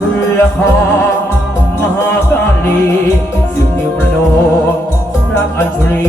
เพื่อของมหากาลีสิบนิ้วประโดมรักอัญชลี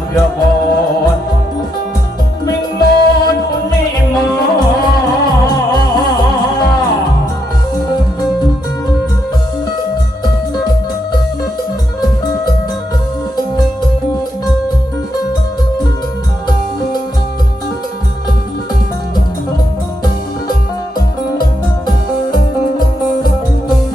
no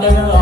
เด้อ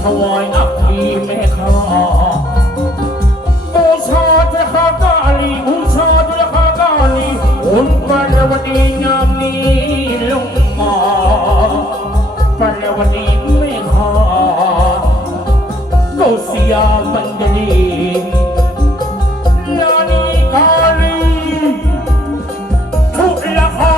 ถวายอักขีแม่ข้าบูชาเจ้ข้ากาลีบูชาเจ้ข้ากาลีอุ่นวันวันดีงามนี้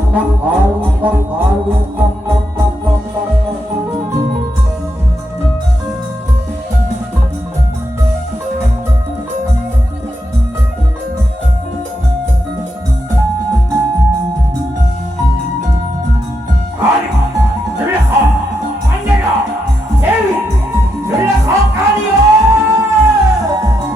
Bye.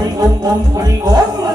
งงงงงง